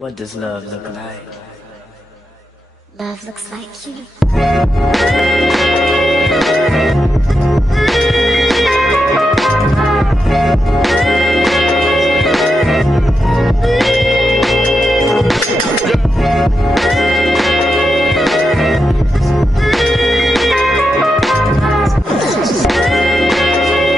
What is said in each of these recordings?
What does love look like? Love looks like you.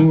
Up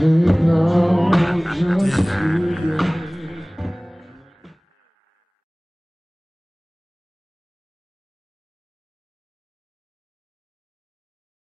and now just